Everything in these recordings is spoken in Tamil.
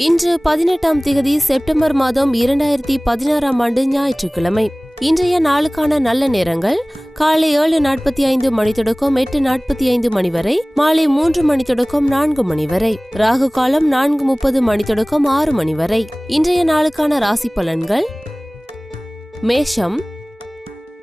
இன்று பதினெட்டாம் திகதி செப்டம்பர் மாதம் இரண்டாயிரத்தி பதினாறாம் ஆண்டு ஞாயிற்றுக்கிழமை. இன்றைய நாளுக்கான நல்ல நேரங்கள் காலை ஏழு நாற்பத்தி ஐந்து மணி தொடக்கம் எட்டு நாற்பத்தி ஐந்து மணி வரை மாலை மூன்று மணி தொடக்கம் நான்கு மணி வரை ராகு காலம் நான்கு முப்பது மணி தொடக்கம் ஆறு மணி வரை. இன்றைய நாளுக்கான ராசி பலன்கள் மேஷம்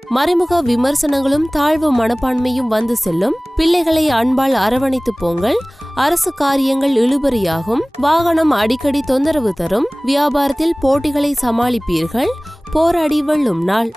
மறைமுக விமர்சனங்களும் தாழ்வு மனப்பான்மையும் வந்து செல்லும். பிள்ளைகளை அன்பால் அரவணைத்து போங்கள். அரசு காரியங்கள் இழுபறியாகும். வாகனம் அடிக்கடி தொந்தரவு தரும். வியாபாரத்தில் போட்டிகளை சமாளிப்பீர்கள். போராடி வெள்ளும் நாள்.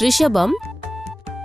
ரிஷபம்.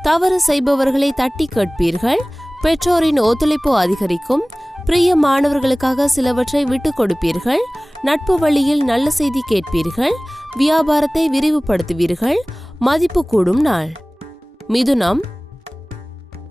தவறு செய்பவர்களை தட்டி கேட்பீர்கள். பெற்றோரின் ஒத்துழைப்பு அதிகரிக்கும். பிரிய மாணவர்களுக்காக சிலவற்றை விட்டுக் கொடுப்பீர்கள். நட்பு வழியில் நல்ல செய்தி கேட்பீர்கள். வியாபாரத்தை விரிவுபடுத்துவீர்கள். மதிப்பு கூடும் நாள். மிதுனம்.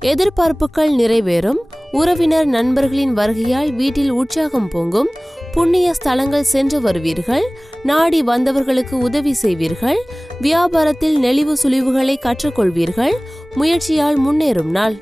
எதிர்பார்ப்புகள் நிறைவேறும். உறவினர் நண்பர்களின் வருகையால் வீட்டில் உற்சாகம் பொங்கும். புண்ணிய ஸ்தலங்கள் சென்று வருவீர்கள். நாடி வந்தவர்களுக்கு உதவி செய்வீர்கள். வியாபாரத்தில் நெளிவு சுழிவுகளை கற்றுக்கொள்வீர்கள். முயற்சியால் முன்னேறும் நாள்.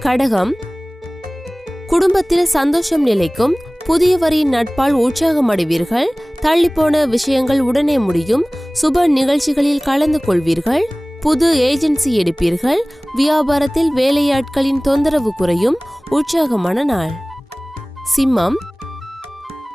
கடகம். குடும்பத்தில் சந்தோஷம் நிலைக்கும் புதியவரின் நட்பால் உற்சாகம் அடைவீர்கள் தள்ளிப்போன விஷயங்கள் உடனே முடியும். சுப நிகழ்ச்சிகளில் கலந்து கொள்வீர்கள். புது ஏஜென்சி எடுப்பீர்கள். வியாபாரத்தில் வேலையாட்களின் தொந்தரவு குறையும். உற்சாகமான நாள். சிம்மம்.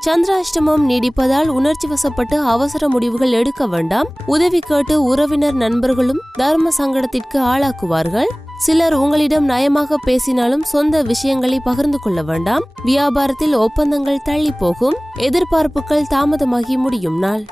சந்திராஷ்டமம் நீடிப்பதால் உணர்ச்சி வசப்பட்டு அவசர முடிவுகள் எடுக்க வேண்டாம். உதவி கேட்டு உறவினர் நண்பர்களும் தர்ம சங்கடத்திற்கு ஆளாக்குவார்கள். சிலர் உங்களிடம் நயமாக பேசினாலும் சொந்த விஷயங்களை பகிர்ந்து கொள்ள வேண்டாம். வியாபாரத்தில் ஒப்பந்தங்கள் தள்ளி போகும் எதிர்பார்ப்புகள் தாமதமாகி முடியும் நாள்.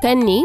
கன்னி.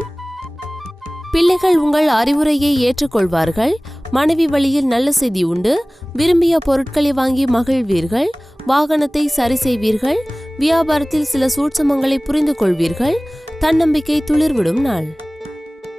பிள்ளைகள் உங்கள் அறிவுரையை ஏற்றுக்கொள்வார்கள். மனைவி வழியில் நல்ல செய்தி உண்டு. விரும்பிய பொருட்களை வாங்கி மகிழ்வீர்கள். வாகனத்தை சரி செய்வீர்கள். வியாபாரத்தில் சில சூட்சமங்களை புரிந்து கொள்வீர்கள் தன்னம்பிக்கை துளிர்விடும் நாள்.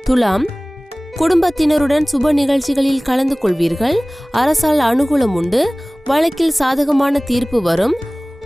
துலாம். குடும்பத்தினருடன் சுப நிகழ்ச்சிகளில் கலந்து கொள்வீர்கள். அரசால் அனுகூலம் உண்டு. வழக்கில் சாதகமான தீர்ப்பு வரும்.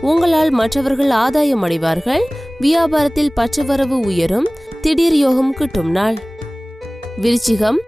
உங்களால் மற்றவர்கள் ஆதாயம் அடைவார்கள். வியாபாரத்தில் பற்றுவரவு உயரும். திடீர் யோகம் கிட்டும் நாள். விருச்சிகம்.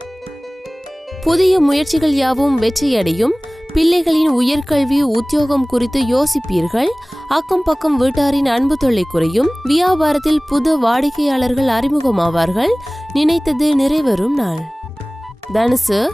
புதிய முயற்சிகள் யாவும் வெற்றியடையும். பிள்ளைகளின் உயர்கல்வி உத்தியோகம் குறித்து யோசிப்பீர்கள். அக்கம் பக்கம் வீட்டாரின் அன்பு தொல்லை குறையும். வியாபாரத்தில் புது வாடிக்கையாளர்கள் அறிமுகமாவார்கள். நினைத்தது நிறைவரும் நாள். தனுசு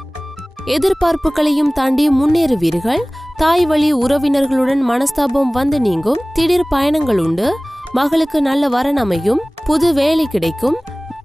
எதிர்பார்ப்புகளையும் தாண்டி முன்னேறுவீர்கள். தாய் வழி உறவினர்களுடன் மனஸ்தாபம் வந்து நீங்கும். திடீர் பயணங்கள் உண்டு. மகளுக்கு நல்ல வரன் அமையும். புது வேலை கிடைக்கும்.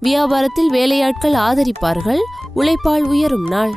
வியாபாரத்தில் வேலையாட்கள் ஆதரிப்பார்கள். உழைப்பால் உயரும் நாள்.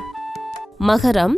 மகரம்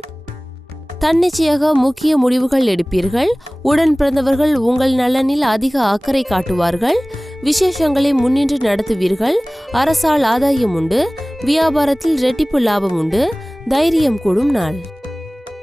தன்னிச்சையாக முக்கிய முடிவுகள் எடுப்பீர்கள். உடன் பிறந்தவர்கள் உங்கள் நலனில் அதிக அக்கறை காட்டுவார்கள். விசேஷங்களை முன்னின்று நடத்துவீர்கள். அரசால் ஆதாயம் உண்டு. வியாபாரத்தில் ரெட்டிப்பு லாபம் உண்டு. தைரியம் கூடும் நாள்.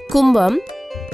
கும்பம்.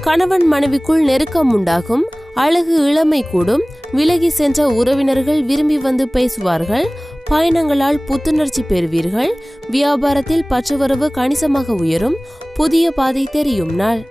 கணவன் மனைவிக்குள் நெருக்கம் உண்டாகும். அழகு இளமை கூடும் விலகி சென்ற உறவினர்கள் விரும்பி வந்து பேசுவார்கள் பயணங்களால் புத்துணர்ச்சி பெறுவீர்கள் வியாபாரத்தில் பற்றுவரவு கணிசமாக உயரும் புதிய பாதை தெரியும் நாள்.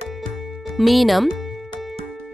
மீனம்.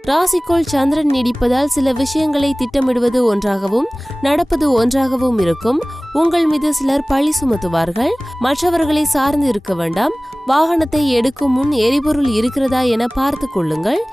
ராசிக்குள் சந்திரன் நீடிப்பதால் சில விஷயங்களை திட்டமிடுவது ஒன்றாகவும் நடப்பது ஒன்றாகவும் இருக்கும். உங்கள் மீது சிலர் பழி சுமத்துவார்கள் மற்றவர்களை சார்ந்து இருக்க வேண்டாம் வாகனத்தை எடுக்கும் முன் எரிபொருள் இருக்கிறதா என பார்த்து கொள்ளுங்கள்.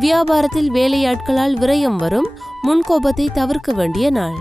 வியாபாரத்தில் வேலையாட்களால் விரயம் வரும் முன்கோபத்தை தவிர்க்க வேண்டிய நாள்.